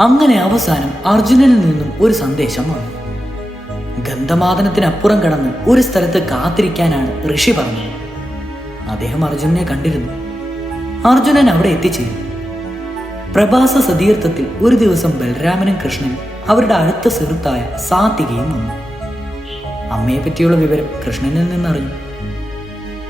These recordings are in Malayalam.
അങ്ങനെ അവസാനം അർജുനനിൽ നിന്നും ഒരു സന്ദേശം വന്നു. ഗന്ധമാതനത്തിനപ്പുറം കടന്ന് ഒരു സ്ഥലത്ത് കാത്തിരിക്കാനാണ് ഋഷി പറഞ്ഞത്. അദ്ദേഹം അർജുനനെ കണ്ടിരുന്നു. അർജുനൻ അവിടെ എത്തിച്ചേരും പ്രഭാസ സതീർത്ഥത്തിൽ ഒരു ദിവസം ബലരാമനും കൃഷ്ണനും അവരുടെ അടുത്ത സുഹൃത്തായ സാത്തികയും വന്നു. അമ്മയെ പറ്റിയുള്ള വിവരം കൃഷ്ണനിൽ നിന്നറിഞ്ഞു.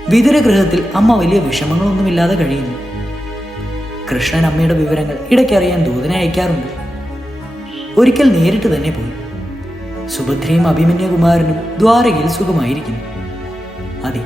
വിതുരഗൃഹത്തിൽ അമ്മ വലിയ വിഷമങ്ങളൊന്നുമില്ലാതെ കഴിയുന്നു. കൃഷ്ണൻ അമ്മയുടെ വിവരങ്ങൾ ഇടയ്ക്കറിയാൻ ദൂതനെ അയക്കാറുണ്ട്. ഒരിക്കൽ നേരിട്ട് തന്നെ പോയി. സുഭദ്രയും അഭിമന്യകുമാരനും ദ്വാരകയിൽ സുഖമായിരിക്കുന്നു. അതെ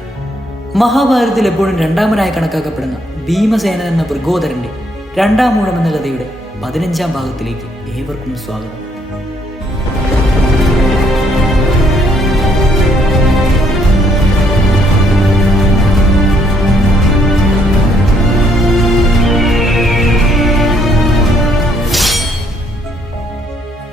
മഹാഭാരതത്തിൽ എപ്പോഴും രണ്ടാമനായി കണക്കാക്കപ്പെടുന്ന ഭീമസേന എന്ന വൃഗോദരന്റെ രണ്ടാം മൂഴം എന്ന കഥയുടെ പതിനഞ്ചാം ഭാഗത്തിലേക്ക് ഏവർക്കും സ്വാഗതം.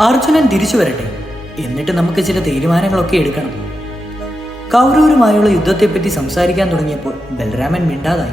അർജുനൻ തിരിച്ചു വരട്ടെ. എന്നിട്ട് നമുക്ക് ചില തീരുമാനങ്ങളൊക്കെ എടുക്കണം. കൗരവരുമായുള്ള യുദ്ധത്തെപ്പറ്റി സംസാരിക്കാൻ തുടങ്ങിയപ്പോൾ ബലരാമൻ മിണ്ടാതായി.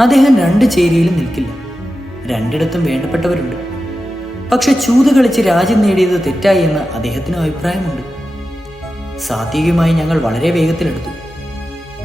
അദ്ദേഹം രണ്ട് ചേരിയിലും നിൽക്കില്ല. രണ്ടിടത്തും വേണ്ടപ്പെട്ടവരുണ്ട്. പക്ഷെ ചൂത് കളിച്ച് രാജ്യം നേടിയത് തെറ്റായി എന്ന് അദ്ദേഹത്തിനും അഭിപ്രായമുണ്ട്. സാത്വികമായി ഞങ്ങൾ വളരെ വേഗത്തിലെടുത്തു.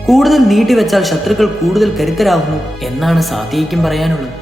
കൂടുതൽ നീട്ടിവെച്ചാൽ ശത്രുക്കൾ കൂടുതൽ കരുത്തരാകുന്നു എന്നാണ് സാത്വികം പറയാനുള്ളത്.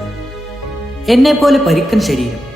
എന്നെപ്പോലെ പരിക്കൻ ശരീരം.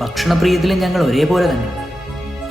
ഭക്ഷണപ്രിയത്തിലും ഞങ്ങൾ ഒരേപോലെ തന്നെ.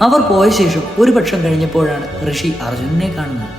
അവർ പോയ ശേഷം ഒരു പക്ഷം കഴിഞ്ഞപ്പോഴാണ് ഋഷി അർജുനനെ കാണുന്നത്.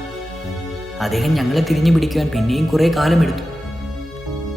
അദ്ദേഹം ഞങ്ങളെ തിരിഞ്ഞു പിടിക്കുവാൻ പിന്നെയും കുറെ കാലമെടുത്തു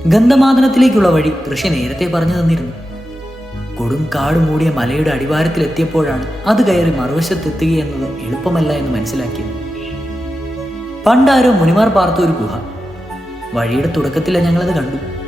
ഗന്ധമാദനത്തിലേക്കുള്ള വഴി ഋഷി നേരത്തെ പറഞ്ഞു തന്നിരുന്നു. കൊടും കാട് മൂടിയ മലയുടെ അടിവാരത്തിലെത്തിയപ്പോഴാണ് അത് കയറി മറുവശത്തെത്തുക എന്നത് എളുപ്പമല്ല എന്ന് മനസ്സിലാക്കിയത്. പണ്ടാരോ മുനിമാർ പാർത്ത ഒരു ഗുഹ. വഴിയുടെ തുടക്കത്തിൽ ഞങ്ങളത് കണ്ടു.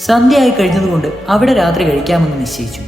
സന്ധ്യയായി കഴിഞ്ഞതുകൊണ്ട് അവിടെ രാത്രി കഴിക്കാമെന്ന് നിശ്ചയിച്ചു.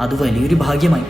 അത് വലിയൊരു ഭാഗ്യമായി.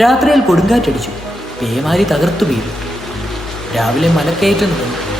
രാത്രിയിൽ കൊടുങ്കാറ്റടിച്ചു. പേമാരി തകർത്തു വീഴും രാവിലെ മലക്കയറ്റം തുടങ്ങി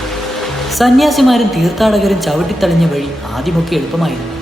സന്യാസിമാരും തീർത്ഥാടകരും ചവിട്ടിത്തളിഞ്ഞ വഴി ആദ്യമൊക്കെ എളുപ്പമായിരുന്നു.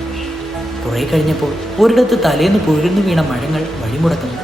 കുറെ കഴിഞ്ഞപ്പോൾ ഒരിടത്ത് തലേന്ന് പൊഴുന്നു വീണ മഴങ്ങൾ വഴിമുടക്കുന്നു.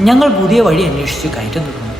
ഞങ്ങൾ പുതിയ വഴി അന്വേഷിച്ച് കയറ്റം തുടങ്ങി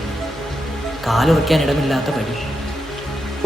കാലുറയ്ക്കാൻ ഇടമില്ലാത്ത വഴി.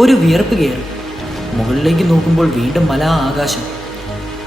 ഒരു വിയർപ്പ് കയറി. മുകളിലേക്ക് നോക്കുമ്പോൾ വീണ്ടും മല ആകാശം.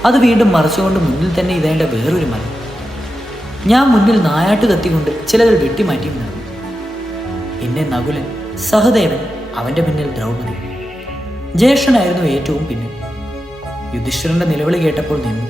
അത് വീണ്ടും മറച്ചുകൊണ്ട് മുന്നിൽ തന്നെ ഇതേണ്ട വേറൊരു മല. ഞാൻ മുന്നിൽ നായാട്ട് കത്തിക്കൊണ്ട് ചിലകൾ വെട്ടിമാറ്റിയും നടന്നു. പിന്നെ നകുലൻ സഹദേവൻ അവന്റെ പിന്നിൽ ദ്രൗപദി. ജ്യേഷ്ഠനായിരുന്നു ഏറ്റവും പിന്നിൽ. യുധിഷ്ഠിരന്റെ നിലവിളി കേട്ടപ്പോൾ നിന്നു.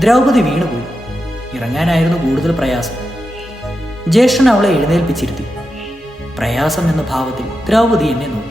ദ്രൗപദി വീണുപോയി. ഇറങ്ങാനായിരുന്നു കൂടുതൽ പ്രയാസം. ജ്യേഷ്ഠൻ അവളെ എഴുന്നേൽപ്പിച്ചിരുത്തി. പ്രയാസം എന്ന ഭാവത്തിൽ ദ്രൗപദി എന്നെ നോക്കി.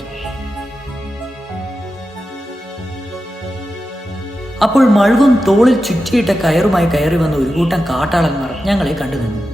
അപ്പോൾ മഴവും തോളിൽ ചുറ്റിയിട്ട കയറുമായി കയറി വന്ന ഒരു കൂട്ടം കാട്ടാളന്മാർ ഞങ്ങളെ കണ്ടു നിന്നു.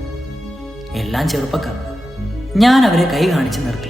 എല്ലാം ചെറുപ്പക്കാർ. ഞാൻ അവരെ കൈ കാണിച്ചു നിർത്തി.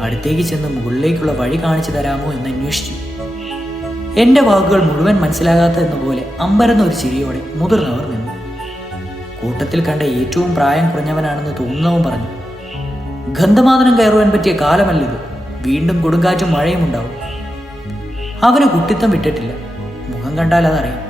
അടുത്തേക്ക് ചെന്ന് മുകളിലേക്കുള്ള വഴി കാണിച്ചു തരാമോ എന്ന് അന്വേഷിച്ചു. എന്റെ വാക്കുകൾ മുഴുവൻ മനസ്സിലാകാത്തതെന്ന പോലെ അമ്പരന്ന ഒരു ചിരിയോടെ മുതിർന്നവർ നിന്നു. കൂട്ടത്തിൽ കണ്ട ഏറ്റവും പ്രായം കുറഞ്ഞവനാണെന്ന് തോന്നുന്നവൻ പറഞ്ഞു ഗന്ധമാതനം കയറുവാൻ പറ്റിയ കാലമല്ലിത്. വീണ്ടും കൊടുങ്കാറ്റും മഴയും ഉണ്ടാവും. അവന് കുട്ടിത്തം വിട്ടിട്ടില്ല. കണ്ടാൽ അതറിയാം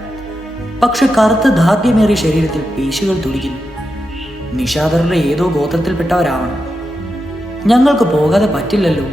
പക്ഷെ കറുത്ത ധാർഢ്യമേറിയ ശരീരത്തിൽ പേശികൾ തുടിക്കുന്നു. നിഷാദറുടെ ഏതോ ഗോത്രത്തിൽപ്പെട്ടവരാവണം. ഞങ്ങൾക്ക് പോകാതെ പറ്റില്ലല്ലോ.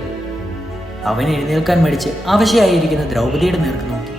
അവൻ എഴുന്നേൽക്കാൻ മടിച്ച് അവശയായിരിക്കുന്ന ദ്രൗപദിയുടെ നേർക്ക് നോക്കി.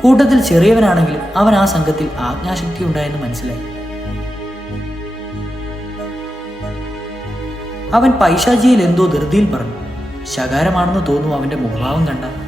കൂട്ടത്തിൽ ചെറിയവനാണെങ്കിലും അവൻ ആ സംഘത്തിൽ ആജ്ഞാശക്തി ഉണ്ടായെന്ന് മനസ്സിലായി. അവൻ പൈശാചിയിൽ എന്തോ ധൃതിയിൽ പറഞ്ഞു. ശകാരമാണെന്ന് തോന്നുന്നു അവന്റെ മുഖഭാവം കണ്ട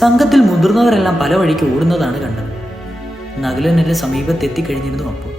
സംഘത്തിൽ മുതിർന്നവരെല്ലാം പല വഴിക്ക് ഓടുന്നതാണ് കണ്ടത്. നകുലൻ എന്റെ സമീപത്ത് എത്തിക്കഴിഞ്ഞിരുന്നു അപ്പോൾ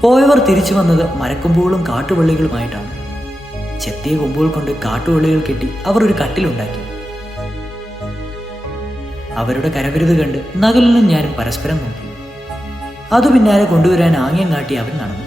പോയവർ തിരിച്ചു വന്നത് മരക്കൊമ്പുകളും കാട്ടുവള്ളികളുമായിട്ടാണ്. ചെത്തിയ കൊമ്പുകൾ കൊണ്ട് കാട്ടുവള്ളികൾ കെട്ടി അവർ ഒരു കട്ടിലുണ്ടാക്കി അവരുടെ കരവിരുത് കണ്ട് നകുലനും ഞാനും പരസ്പരം നോക്കി. അതു പിന്നാലെ കൊണ്ടുവരാൻ ആംഗ്യം കാട്ടി അവൻ നടന്നു.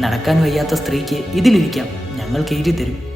നടക്കാൻ വയ്യാത്ത സ്ത്രീക്ക് ഇതിലിരിക്കാം ഞങ്ങൾ കയറ്റി തരും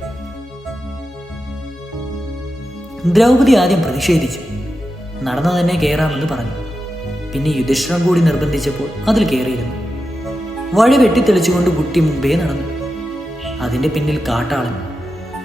ദ്രൗപദി ആദ്യം പ്രതിഷേധിച്ചു. നടന്നു തന്നെ കയറാമെന്ന് പറഞ്ഞു. പിന്നെ യുധിഷ്ഠിരം കൂടി നിർബന്ധിച്ചപ്പോൾ അതിൽ കയറിയിരുന്നു വഴി വെട്ടിത്തെളിച്ചുകൊണ്ട് കുട്ടി മുമ്പേ നടന്നു. അതിന്റെ പിന്നിൽ കാട്ടാളൻ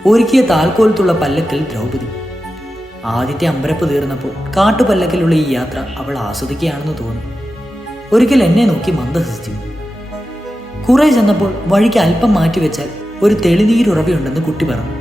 ഒരുക്കിയ താൽക്കോലത്തുള്ള പല്ലക്കിൽ ദ്രൗപദി. ആദ്യത്തെ അമ്പരപ്പ് തീർന്നപ്പോൾ കാട്ടുപല്ലക്കിലുള്ള ഈ യാത്ര അവൾ ആസ്വദിക്കുകയാണെന്ന് തോന്നി. ഒരിക്കൽ എന്നെ നോക്കി മന്ദഹസിച്ചു. കുറെ ചെന്നപ്പോൾ വഴിക്ക് അല്പം മാറ്റിവെച്ചാൽ ഒരു തെളിനീരുറവയുണ്ടെന്ന് കുട്ടി പറഞ്ഞു.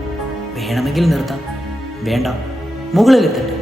വേണമെങ്കിൽ നിർത്താം. വേണ്ട. മുകളിലെത്തട്ടെ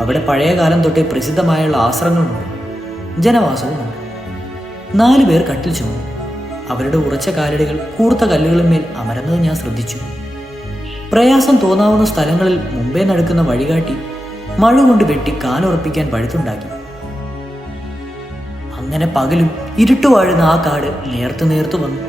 അവിടെ പഴയ കാലം തൊട്ടേ പ്രസിദ്ധമായുള്ള ആശ്രമങ്ങളുണ്ട്. ജനവാസവുമുണ്ട് നാലു പേർ കട്ടിൽ ചുമന്നു. അവരുടെ ഉറച്ച കാലടികൾ കൂർത്ത കല്ലുകളിന്മേൽ അമരുന്നത് ഞാൻ ശ്രദ്ധിച്ചു. പ്രയാസം തോന്നാവുന്ന സ്ഥലങ്ങളിൽ മുമ്പേ നടക്കുന്ന വഴികാട്ടി മഴ കൊണ്ട് വെട്ടി കാലുറപ്പിക്കാൻ പഴുത്തുണ്ടാക്കി അങ്ങനെ പകലും ഇരുട്ടുവാഴുന്ന ആ കാട് നേർത്തു നേർത്തു വന്നു.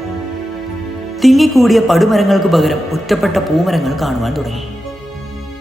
തിങ്ങിക്കൂടിയ പടുമരങ്ങൾക്ക് പകരം ഒറ്റപ്പെട്ട പൂമരങ്ങൾ കാണുവാൻ തുടങ്ങി.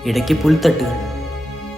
ഇടയ്ക്ക് പുൽത്തട്ടുകൾ.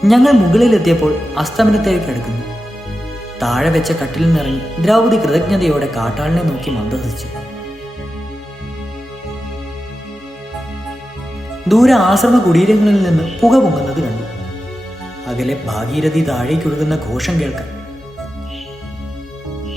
ഞങ്ങൾ മുകളിലെത്തിയപ്പോൾ അസ്തമനത്തേക്ക് അടുക്കുന്നു താഴെ വെച്ച കട്ടിലിൽ നിറങ്ങി ദ്രൗപതി കൃതജ്ഞതയോടെ കാട്ടാളിനെ നോക്കി മന്ദഹസിച്ചു. ദൂരെ ആശ്രമ കുടീരങ്ങളിൽ നിന്ന് പുക പൊങ്ങുന്നത് കണ്ടു. അകലെ ഭാഗീരഥി താഴേക്കൊഴുകുന്ന ഘോഷം കേൾക്കാം.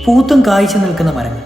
പൂത്തും കായ്ച്ചു നിൽക്കുന്ന മരങ്ങൾ.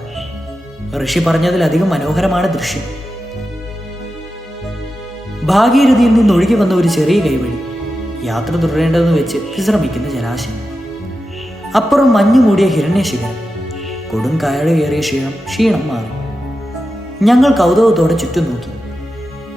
ഋഷി പറഞ്ഞതിലധികം മനോഹരമാണ് ദൃശ്യം. ഭാഗീരഥിയിൽ നിന്ന് ഒഴുകി വന്ന ഒരു ചെറിയ കൈവഴി. യാത്ര തുടരേണ്ടതെന്ന് വെച്ച് വിശ്രമിക്കുന്ന ജലാശയം. അപ്പുറം മഞ്ഞു മൂടിയ ഹിരണ്യശിഖരം. കൊടും കയറുകയറിയ ക്ഷീണം ക്ഷീണം മാറി. ഞങ്ങൾ കൗതുകത്തോടെ ചുറ്റും നോക്കി.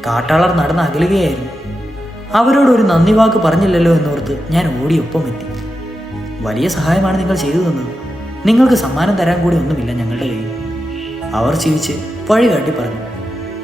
കാട്ടാളർ നടന്ന് അകലുകയായിരുന്നു. അവരോട് ഒരു നന്ദി വാക്ക് പറഞ്ഞില്ലല്ലോ എന്നോർത്ത് ഞാൻ ഓടിയൊപ്പം എത്തി വലിയ സഹായമാണ് നിങ്ങൾ ചെയ്തു തന്നത് നിങ്ങൾക്ക് സമ്മാനം തരാൻ കൂടി ഒന്നുമില്ല ഞങ്ങളുടെ കയ്യിൽ. അവർ ചിരിച്ച് വഴികാട്ടി പറഞ്ഞു.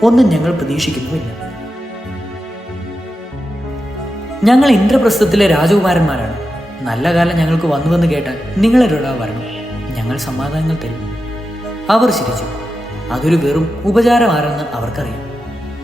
ഒന്നും ഞങ്ങൾ പ്രതീക്ഷിക്കുന്നുമില്ല. ഞങ്ങൾ ഇന്ദ്രപ്രസ്ഥത്തിലെ രാജകുമാരന്മാരാണ്. നല്ല കാലം ഞങ്ങൾക്ക് വന്നുവെന്ന് കേട്ടാൽ നിങ്ങളൊരാ വരണം. ഞങ്ങൾ സമാധാനങ്ങൾ തരും. അവർ ചിരിച്ചു. അതൊരു വെറും ഉപചാരമാണെന്ന് അവർക്കറിയാം.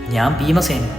ഞാൻ ഭീമസേനൻ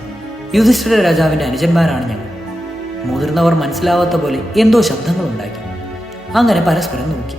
യുധിഷ്ഠിര രാജാവിന്റെ അനുജന്മാരാണ് ഞങ്ങൾ. മുതിർന്നവർ മനസ്സിലാവാത്ത പോലെ എന്തോ ശബ്ദങ്ങൾ ഉണ്ടാക്കി അങ്ങനെ പരസ്പരം നോക്കി.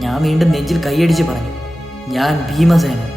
ഞാൻ വീണ്ടും നെഞ്ചിൽ കൈയടിച്ച് പറഞ്ഞു ഞാൻ ഭീമസേനൻ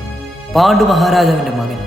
പാണ്ഡു മഹാരാജാവിന്റെ മകൻ.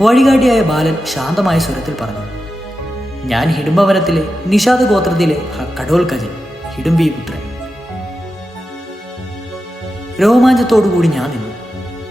വഴികാട്ടിയായ ബാലൻ ശാന്തമായ സ്വരത്തിൽ പറഞ്ഞു ഞാൻ ഹിഡുംബവനത്തിലെ നിഷാദ് ഗോത്രത്തിലെ കടോൽ കടോൽക്കജൻ ഹിഡുംബി പുത്രൻ രോമാഞ്ചത്തോടുകൂടി ഞാൻ നിന്നു.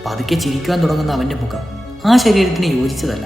പതുക്കെ ചിരിക്കുവാൻ തുടങ്ങുന്ന അവന്റെ മുഖം ആ ശരീരത്തിന് യോജിച്ചതല്ല.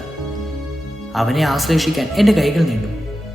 അവനെ ആശ്ലേഷിക്കാൻ എന്റെ കൈകൾ നീണ്ടു.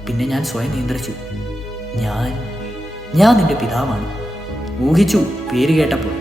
പിന്നെ ഞാൻ സ്വയം നിയന്ത്രിച്ചു. ഞാൻ ഞാൻ നിന്റെ പിതാവാണ്. ഊഹിച്ചു പേര് കേട്ടപ്പോൾ.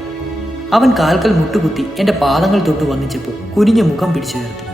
അവൻ കാൽക്കൽ മുട്ടുകുത്തി എന്റെ പാദങ്ങൾ തൊട്ട് വന്നിച്ചപ്പോൾ കുനിഞ്ഞ മുഖം പിടിച്ചു നിർത്തി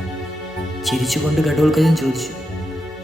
ചിരിച്ചുകൊണ്ട് ഘടോൽക്കജൻ ചോദിച്ചു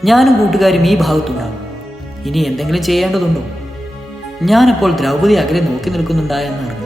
ഞാനും കൂട്ടുകാരും ഈ ഭാഗത്തുണ്ടാകും. ഇനി എന്തെങ്കിലും ചെയ്യേണ്ടതുണ്ടോ? ഞാനപ്പോൾ ദ്രൗപദി അകലെ നോക്കി നിൽക്കുന്നുണ്ടായെന്ന് അറിഞ്ഞു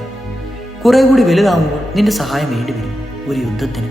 കുറെ കൂടി വലുതാവുമ്പോൾ നിന്റെ സഹായം വേണ്ടിവരും ഒരു യുദ്ധത്തിന്.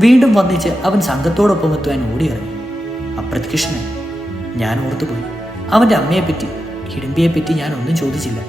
വീണ്ടും വന്നിച്ച് അവൻ സംഘത്തോടൊപ്പം എത്തുവാൻ ഓടിയിറങ്ങി. അപ്രത്യക്ഷനായി. ഞാൻ ഓർത്തുപോയി. അവന്റെ അമ്മയെപ്പറ്റി ഹിഡുമ്പിയെപ്പറ്റി ഞാൻ ഒന്നും ചോദിച്ചില്ല.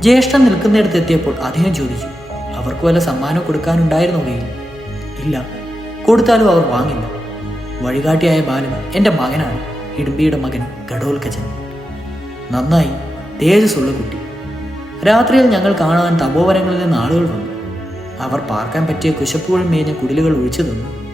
ജ്യേഷ്ഠൻ നിൽക്കുന്നിടത്ത് എത്തിയപ്പോൾ അദ്ദേഹം ചോദിച്ചു അവർക്ക് വല്ല സമ്മാനം കൊടുക്കാനുണ്ടായിരുന്നോ? ഇല്ല. കൊടുത്താലും അവർ വാങ്ങില്ല. വഴികാട്ടിയായ ബാലൻ എന്റെ മകനാണ്. ഇടുമ്പിയുടെ മകൻ ഘടോൽക്കജൻ നന്നായി തേജസ്സുള്ള കുട്ടി. രാത്രിയിൽ ഞങ്ങൾ കാണാൻ തപോവനങ്ങളിൽ നിന്ന് ആളുകൾ വന്നു. അവർ പാർക്കാൻ പറ്റിയ കുശപ്പുകൾ മേഞ്ഞ കുടിലുകൾ ഒഴിച്ചു തന്നു.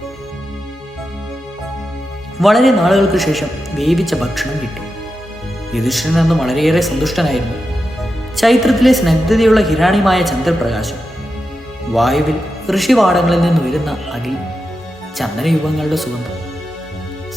വളരെ നാളുകൾക്ക് ശേഷം വേവിച്ച ഭക്ഷണം കിട്ടി. യുധിഷ്ഠിരൻ അന്ന് വളരെയേറെ സന്തുഷ്ടനായിരുന്നു. ചൈത്രത്തിലെ സ്നഗ്ധതയുള്ള ഹിരാണിമായ ചന്ദ്രപ്രകാശം വായുവിൽ ഋഷിവാടങ്ങളിൽ നിന്ന് വരുന്ന അകിൽ ചന്ദനയുഗങ്ങളുടെ സുഗന്ധം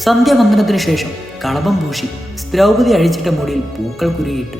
സന്ധ്യാവന്ദനത്തിനു ശേഷം കളഭം പൂശി ദ്രൗപദി അഴിച്ചിട്ട മുടിയിൽ പൂക്കൾ കുരുകിയിട്ടു.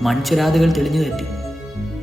മൺചുരാതുകൾ തെളിഞ്ഞു തെറ്റി.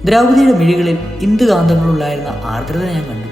ദ്രൗപദിയുടെ മിഴികളിൽ ഇന്ദുകാന്തങ്ങളുണ്ടായിരുന്ന ആർദ്രത ഞാൻ കണ്ടു.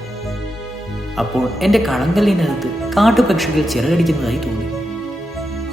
അപ്പോൾ എന്റെ കളങ്കല്ലിനകത്ത് കാട്ടുപക്ഷികൾ ചിറകടിക്കുന്നതായി തോന്നി.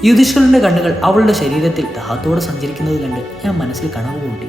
യുധിഷ്ഠിരന്റെ കണ്ണുകൾ അവളുടെ ശരീരത്തിൽ ദാഹത്തോടെ സഞ്ചരിക്കുന്നത് കണ്ട് ഞാൻ മനസ്സിൽ കണവ് കൂട്ടി.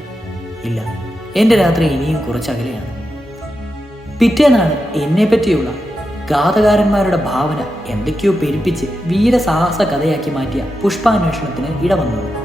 ഇല്ല എന്റെ രാത്രി ഇനിയും കുറച്ചകലെയാണ്. പിറ്റേന്നാണ് എന്നെ ഗാഥകാരന്മാരുടെ ഭാവന എന്തൊക്കെയോ പെരുപ്പിച്ച് വീരസാഹസ കഥയാക്കി മാറ്റിയ പുഷ്പാന്വേഷണത്തിന് ഇടവന്നു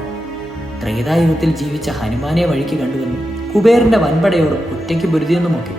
ത്രേതായുഗത്തിൽ ജീവിച്ച ഹനുമാനെ വഴിക്ക് കണ്ടുവന്നു കുബേറിന്റെ വൻപടയോട് ഒറ്റയ്ക്ക് പൊരുതിയെന്നുമൊക്കെ.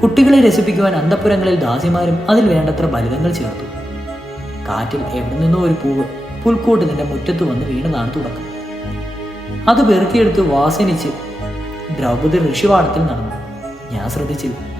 കുട്ടികളെ രസിപ്പിക്കുവാൻ അന്തപ്പുരങ്ങളിൽ ദാസിമാരും അതിൽ വേണ്ടത്ര ബലിതങ്ങൾ ചേർത്തു. കാറ്റിൽ എവിടെ നിന്നോ ഒരു പൂവ് പുൽക്കൂട്ട് നിന്റെ മുറ്റത്ത് വന്ന് വീണതാണ് തുടക്കം. അത് പെറുക്കിയെടുത്ത് വാസനിച്ച് ദ്രൗപദി ഋഷിവാടത്തിൽ നടന്നു. ഞാൻ ശ്രദ്ധിച്ചില്ല.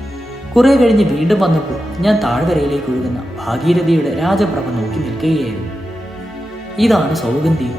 കുറെ കഴിഞ്ഞ് വീണ്ടും വന്നപ്പോൾ ഞാൻ താഴ്വരയിലേക്ക് ഒഴുകുന്ന ഭാഗീരഥിയുടെ രാജപ്രഭ നോക്കി നിൽക്കുകയായിരുന്നു. ഇതാണ് സൗഗന്ധി.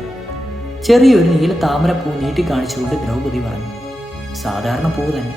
ചെറിയൊരു നീല താമരപ്പൂ നീട്ടിക്കാണിച്ചുകൊണ്ട് ദ്രൗപദി പറഞ്ഞു സാധാരണ പൂ തന്നെ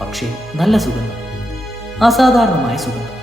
പക്ഷേ നല്ല സുഗന്ധം. അസാധാരണമായ സുഗന്ധം.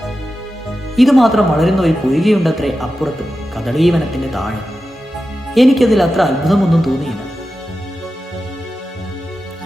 ഇത് മാത്രം വളരുന്ന ഒരു പൊയ്കയുണ്ടത്രേ അപ്പുറത്ത് കദളീവനത്തിന്റെ താഴെ. എനിക്കതിൽ അത്ര അത്ഭുതമൊന്നും തോന്നിയില്ല.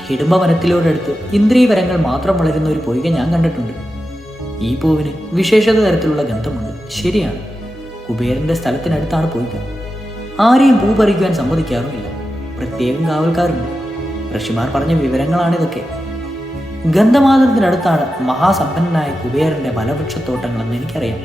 ഹിഡുംബവനത്തിലോടടുത്ത് ഇന്ദ്രിയവരങ്ങൾ മാത്രം വളരുന്ന ഒരു പൊയ്ക ഞാൻ കണ്ടിട്ടുണ്ട്. ഈ പൂവിന് വിശേഷത തരത്തിലുള്ള ഗന്ധമുണ്ട്. ശരിയാണ്. കുബേരന്റെ സ്ഥലത്തിനടുത്താണ് പൊയ്ക. ആരെയും പൂ പറിക്കുവാൻ സമ്മതിക്കാറുമില്ല. പ്രത്യേകം കാവൽക്കാരുണ്ട്. ഋഷിമാർ പറഞ്ഞ വിവരങ്ങളാണിതൊക്കെ. ഗന്ധമാതത്തിനടുത്താണ് മഹാസമ്പന്നനായ കുബേരന്റെ വലവൃക്ഷത്തോട്ടങ്ങളെന്ന് എനിക്കറിയാം.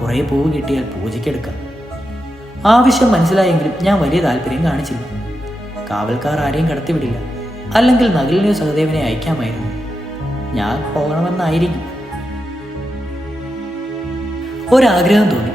കുറേ പൂവ് കിട്ടിയാൽ പൂജയ്ക്കെടുക്കാം. ആവശ്യം മനസ്സിലായെങ്കിലും ഞാൻ വലിയ താല്പര്യം കാണിച്ചില്ല. കാവൽക്കാർ ആരെയും കടത്തിവിടില്ല. അല്ലെങ്കിൽ നഗലിനെയോ സഹദേവനെ അയക്കാമായിരുന്നു. ഞാൻ പോകണമെന്നായിരിക്കും. ഒരാഗ്രഹം തോന്നി.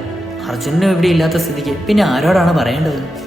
അർജുനനും ഇവിടെ ഇല്ലാത്ത സ്ഥിതിക്ക് പിന്നെ ആരോടാണ് പറയേണ്ടത്?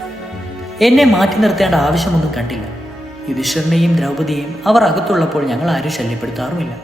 എന്നെ മാറ്റി നിർത്തേണ്ട ആവശ്യമൊന്നും കണ്ടില്ല. യുധിഷ്ഠിരനെയും ദ്രൗപദിയെയും അവർ അകത്തുള്ളപ്പോൾ ഞങ്ങൾ ആരും ശല്യപ്പെടുത്താറുമില്ല.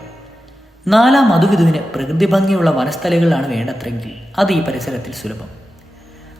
നാലാം മധുവിധുവിന് പ്രകൃതി ഭംഗിയുള്ള വനസ്ഥലകളാണ് വേണ്ടത്രെങ്കിൽ അത് ഈ പരിസരത്തിൽ സുലഭം.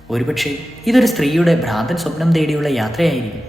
ഒരുപക്ഷെ ഇതൊരു സ്ത്രീയുടെ ഭ്രാന്തൻ സ്വപ്നം തേടിയുള്ള യാത്രയായിരിക്കും.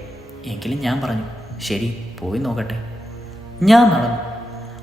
എങ്കിലും ഞാൻ പറഞ്ഞു ശരി പോയി നോക്കട്ടെ. ഞാൻ നടന്നു.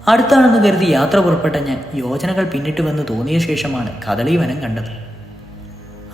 അടുത്താണെന്ന് കരുതി യാത്ര പുറപ്പെട്ട ഞാൻ യോജനകൾ പിന്നിട്ടുവെന്ന് തോന്നിയ ശേഷമാണ് കദളി വനം കണ്ടത്.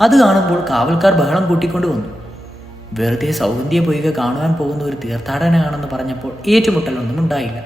അത് കാണുമ്പോൾ കാവൽക്കാർ ബഹളം കൂട്ടിക്കൊണ്ടു വന്നു. വെറുതെ സൗന്ദര്യ പൊയ്ക കാണുവാൻ പോകുന്ന ഒരു തീർത്ഥാടകനാണെന്ന് പറഞ്ഞപ്പോൾ ഏറ്റുമുട്ടലൊന്നും ഉണ്ടായില്ല.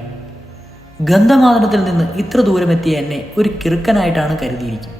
ഗന്ധമാതനത്തിൽ നിന്ന് ഇത്ര ദൂരമെത്തിയ എന്നെ ഒരു കിറുക്കനായിട്ടാണ് കരുതിയിരിക്കും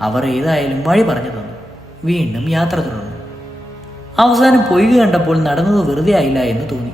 അവർ ഏതായാലും വഴി പറഞ്ഞു തന്നു. വീണ്ടും യാത്ര തുടർന്നു. അവസാനം പൊയ്ക കണ്ടപ്പോൾ നടന്നത് വെറുതെ ആയില്ല എന്ന് തോന്നി.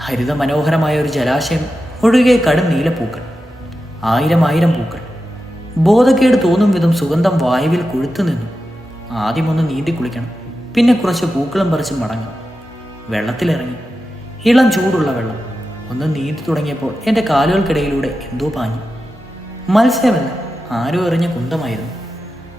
ഹരിത മനോഹരമായ ഒരു ജലാശയം ഒഴുകെ കടും നീലപ്പൂക്കൾ ആയിരം ആയിരം പൂക്കൾ. ബോധക്കേട് തോന്നും വിധം സുഗന്ധം വായുവിൽ കൊഴുത്തു നിന്നു. ആദ്യമൊന്ന് നീന്തി കുളിക്കണം പിന്നെ കുറച്ച് പൂക്കളും പറിച്ച് മടങ്ങും വെള്ളത്തിലിറങ്ങി. ഇളം ചൂടുള്ള വെള്ളം. ഒന്ന് നീന്തി തുടങ്ങിയപ്പോൾ എന്റെ കാലുകൾക്കിടയിലൂടെ എന്തോ പാഞ്ഞു. മത്സ്യമല്ല ആരോ എറിഞ്ഞ കുന്തമായിരുന്നു.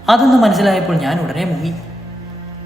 അതൊന്ന് മനസ്സിലായപ്പോൾ ഞാൻ ഉടനെ മുങ്ങി.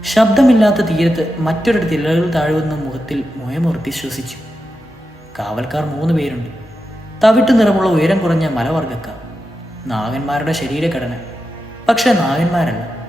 ശബ്ദമില്ലാത്ത തീരത്ത് മറ്റൊരു തിരകൾ താഴുന്ന മുഖത്തിൽ മുയമുറുത്തി ശ്വസിച്ചു. കാവൽക്കാർ മൂന്ന് പേരുണ്ട്. തവിട്ട് നിറമുള്ള ഉയരം കുറഞ്ഞ മലവർഗക്കാർ നാഗന്മാരുടെ ശരീരഘടന. പക്ഷെ നാഗന്മാരല്ല.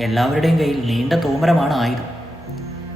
എല്ലാവരുടെയും കയ്യിൽ നീണ്ട തോമരമാണ് ആയുധം.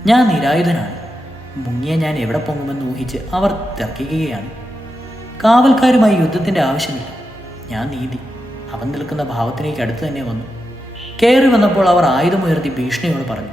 ഞാൻ നിരായുധനാണ്. മുങ്ങിയ ഞാൻ എവിടെ പൊങ്ങുമെന്ന് ഊഹിച്ച് അവർ തർക്കിക്കുകയാണ്. കാവൽക്കാരുമായി യുദ്ധത്തിന്റെ ആവശ്യമില്ല. ഞാൻ നീതി അവൻ നിൽക്കുന്ന ഭാവത്തിലേക്ക് അടുത്ത് തന്നെ വന്നു. കയറി വന്നപ്പോൾ അവർ ആയുധമുയർത്തി ഭീഷണിയോട് പറഞ്ഞു.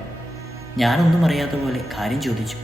ഞാനൊന്നും അറിയാത്ത പോലെ കാര്യം ചോദിച്ചു.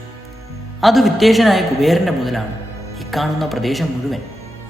അത് വിദ്വേഷനായ കുബേരന്റെ മുതലാണ്. ഇക്കാണുന്ന പ്രദേശം മുഴുവൻ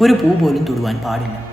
ഒരു പൂ പോലും തൊടുവാൻ പാടില്ല.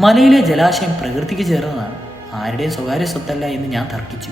മലയിലെ ജലാശയം പ്രകൃതിക്ക് ചേർന്നതാണ്. ആരുടെയും സ്വകാര്യ സ്വത്തല്ല എന്ന് ഞാൻ തർക്കിച്ചു.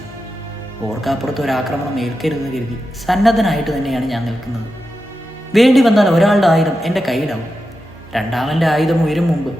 ഓർക്കാപ്പുറത്ത് ഒരു ആക്രമണം ഏൽക്കരുതെന്ന് കരുതി സന്നദ്ധനായിട്ട് തന്നെയാണ് ഞാൻ നിൽക്കുന്നത്. വേണ്ടി വന്നാൽ ഒരാളുടെ ആയുധം എന്റെ കയ്യിലാവും. രണ്ടാമന്റെ ആയുധം ഉയരും മുമ്പ്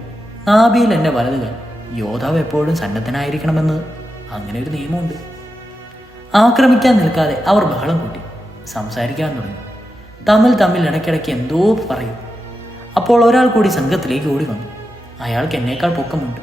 നാഭിയിൽ എന്റെ വലതുകൾ. യോധാവ് എപ്പോഴും സന്നദ്ധനായിരിക്കണമെന്ന് അങ്ങനെ ഒരു നിയമമുണ്ട്. ആക്രമിക്കാൻ നിൽക്കാതെ അവർ ബഹളം കൂട്ടി. സംസാരിക്കാൻ തുടങ്ങി. തമ്മിൽ തമ്മിൽ ഇടയ്ക്കിടയ്ക്ക് എന്തോ പറയും. അപ്പോൾ ഒരാൾ കൂടി സംഘത്തിലേക്ക് ഓടി വന്നു. അയാൾക്ക് എന്നേക്കാൾ പൊക്കമുണ്ട്.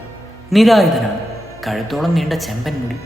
നിരായുധനാണ്. കഴുത്തോളം നീണ്ട ചെമ്പൻ മുടി.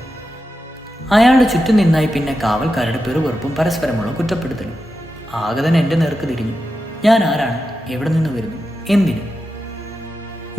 അയാളുടെ ചുറ്റും നിന്നായി പിന്നെ കാവൽക്കാരുടെ പെറുപെറുപ്പും പരസ്പരമുള്ള കുറ്റപ്പെടുത്തലും. ആഗതൻ എന്റെ നേർക്ക് തിരിഞ്ഞു. ഞാൻ ആരാണ്? എവിടെ നിന്ന് വരുന്നു? എന്തിനു?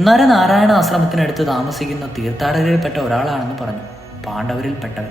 നരനാരായണ ആശ്രമത്തിനടുത്ത് താമസിക്കുന്ന തീർത്ഥാടകരിൽപ്പെട്ട ഒരാളാണെന്ന് പറഞ്ഞു. പാണ്ഡവരിൽപ്പെട്ടവൻ.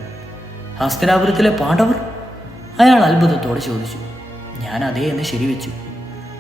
ഹസ്തിനാപുരത്തിലെ പാണ്ഡവർ? അയാൾ അത്ഭുതത്തോടെ ചോദിച്ചു ഞാൻ അതേ എന്ന് ശരിവെച്ചു.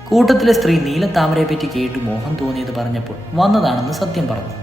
കൂട്ടത്തിലെ സ്ത്രീ നീലത്താമരയെപ്പറ്റി കേട്ടു മോഹം തോന്നിയത് പറഞ്ഞപ്പോൾ വന്നതാണെന്ന് സത്യം പറഞ്ഞു.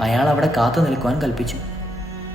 അയാൾ അവിടെ കാത്തു നിൽക്കുവാൻ കൽപ്പിച്ചു.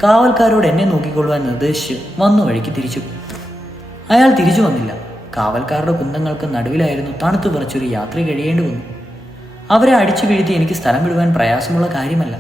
കാവൽക്കാരോട് എന്നെ നോക്കിക്കൊള്ളുവാൻ നിർദ്ദേശിച്ച് വന്നു വഴിക്ക് തിരിച്ചു. അയാൾ തിരിച്ചു വന്നില്ല. കാവൽക്കാരുടെ കുന്തങ്ങൾക്ക് നടുവിലായിരുന്നു തണുത്തു പറിച്ചൊരു യാത്ര കഴിയേണ്ടി വന്നു. അവരെ അടിച്ചു വീഴ്ത്തി എനിക്ക് സ്ഥലം വിടുവാൻ പ്രയാസമുള്ള കാര്യമല്ല.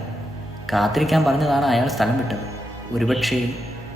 കാത്തിരിക്കാൻ പറഞ്ഞതാണ് അയാൾ സ്ഥലം വിട്ടത്. ഒരുപക്ഷേ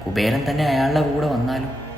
കുബേരൻ തന്നെ അയാളുടെ കൂടെ വന്നാലും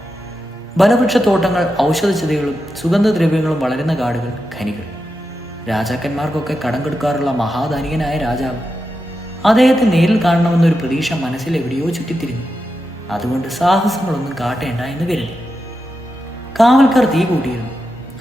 ബലവൃക്ഷത്തോട്ടങ്ങൾ ഔഷധച്ചെടികളും സുഗന്ധദ്രവ്യങ്ങളും വളരുന്ന കാടുകൾ ഖനികൾ. രാജാക്കന്മാർക്കൊക്കെ കടം കൊടുക്കാറുള്ള മഹാധനികനായ രാജാവ് അദ്ദേഹത്തെ നേരിൽ കാണണമെന്നൊരു പ്രതീക്ഷ മനസ്സിൽ എവിടെയോ ചുറ്റിത്തിരിഞ്ഞു. അതുകൊണ്ട് സാഹസങ്ങളൊന്നും കാട്ടേണ്ട എന്ന് കരുതി. കാവൽക്കാർ തീ കൂട്ടിയിരുന്നു.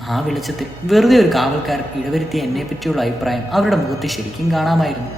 ആ വെളിച്ചത്തിൽ വെറുതെ ഒരു കാവൽക്കാർ ഇടവരുത്തിയ എന്നെ പറ്റിയുള്ള അഭിപ്രായം അവരുടെ മുഖത്ത് ശരിക്കും കാണാമായിരുന്നു.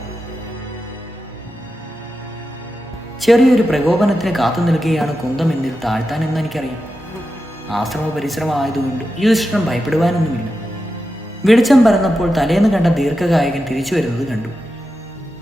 ചെറിയൊരു പ്രകോപനത്തിന് കാത്തു നിൽക്കുകയാണ് കുന്തം എന്നിൽ താഴ്ത്താൻ എന്ന് എനിക്കറിയാം. ആശ്രമ പരിശ്രമമായതുകൊണ്ട് യുധിഷ്ഠിരൻ ഭയപ്പെടുവാനൊന്നുമില്ല. വെളിച്ചം പരന്നപ്പോൾ തലേന്ന് കണ്ട ദീർഘകായകൻ തിരിച്ചു വരുന്നത് കണ്ടു.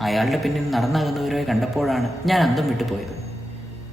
അയാളുടെ പിന്നിൽ നടന്നകുന്നവരെ കണ്ടപ്പോഴാണ് ഞാൻ അന്തം വിട്ടുപോയത്.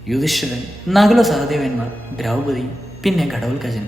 യുധിഷ്ഠിരൻ നകുല സഹദേവന്മാർ ദ്രൗപദി പിന്നെ ഘടോൽക്കജൻ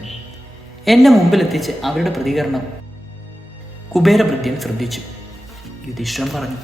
എന്നെ മുമ്പിലെത്തിച്ച് അവരുടെ പ്രതികരണം കുബേരഭൃത്യൻ ശ്രദ്ധിച്ചു. യുധിഷ്ഠിരൻ പറഞ്ഞു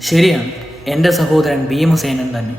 ശരിയാണ് എന്റെ സഹോദരൻ ഭീമസേനൻ തന്നെ.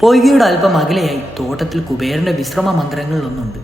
പൊയ്കയുടെ അല്പം അകലെയായി തോട്ടത്തിൽ കുബേരന്റെ വിശ്രമ മന്ദിരങ്ങളിലൊന്നുണ്ട്.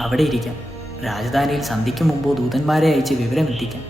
അവിടെ ഇരിക്കാം. രാജധാനിയിൽ സന്ധിക്ക് മുമ്പോ ദൂതന്മാരെ അയച്ച് വിവരം എത്തിക്കാം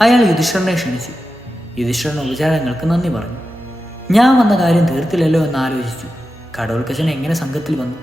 അയാൾ യുധിഷ്ഠരനെ ക്ഷണിച്ചു. യുധിഷ്ഠരൻ ഉപചാരങ്ങൾക്ക് നന്ദി പറഞ്ഞു. ഞാൻ വന്ന കാര്യം തീർത്തില്ലല്ലോ എന്ന് ആലോചിച്ചു. കടോൽക്കശൻ എങ്ങനെ സംഘത്തിൽ വന്നു?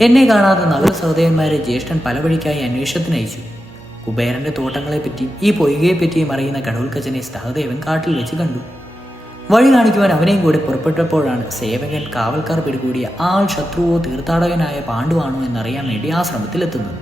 എന്നെ കാണാതെ നഗര സഹോദയന്മാരെ ജ്യേഷ്ഠൻ പല വഴിക്കായി അന്വേഷണത്തിന് അയച്ചു. കുബേരന്റെ തോട്ടങ്ങളെപ്പറ്റിയും ഈ പൊയ്കയെപ്പറ്റിയും അറിയുന്ന കടോൽക്കച്ചനെ സഹദേവൻ കാട്ടിൽ വെച്ച് കണ്ടു. വഴി കാണിക്കുവാൻ അവനെയും കൂടെ പുറപ്പെട്ടപ്പോഴാണ് സേവകൻ കാവൽക്കാർ പിടികൂടിയ ആൾ ശത്രുവോ തീർത്ഥാടകനായ പാണ്ഡുവാണോ എന്നറിയാൻ വേണ്ടി ആശ്രമത്തിലെത്തുന്നത്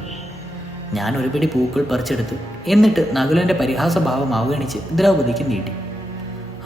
ഞാൻ ഒരു പിടി പൂക്കൾ പറിച്ചെടുത്തു. എന്നിട്ട് നകുലന്റെ പരിഹാസഭാവം അവഗണിച്ച് ദ്രൗപദിക്ക് നീട്ടി.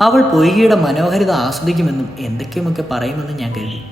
അവൾ പൊയ്കിയുടെ മനോഹരിത ആസ്വദിക്കുമെന്നും എന്തൊക്കെയുമൊക്കെ പറയുമെന്നും ഞാൻ കരുതി.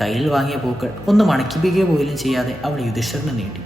കയ്യിൽ വാങ്ങിയ പൂക്കൾ ഒന്ന് മണക്കിപ്പിക്കുക പോലും ചെയ്യാതെ അവൾ യുധിഷ്ഠറിന് നീട്ടി.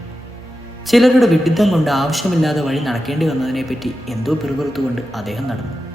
ചിലരുടെ വിഡിത്തം കൊണ്ട് ആവശ്യമില്ലാതെ വഴി നടക്കേണ്ടി വന്നതിനെപ്പറ്റി എന്തോ പിറുപിറുത്തുകൊണ്ട് അദ്ദേഹം നടന്നു.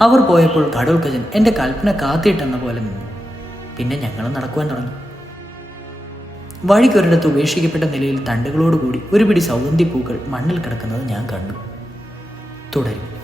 അവർ പോയപ്പോൾ കടോൽക്കജൻ എന്റെ കൽപ്പന കാത്തിട്ടെന്ന പോലെ നിന്നു. പിന്നെ ഞങ്ങളും നടക്കുവാൻ തുടങ്ങി. വഴിക്കൊരിടത്ത് ഉപേക്ഷിക്കപ്പെട്ട നിലയിൽ തണ്ടുകളോടുകൂടി ഒരു പിടി സൗഗന്ധിപ്പൂക്കൾ മണ്ണിൽ കിടക്കുന്നത് ഞാൻ കണ്ടു. തുടരും.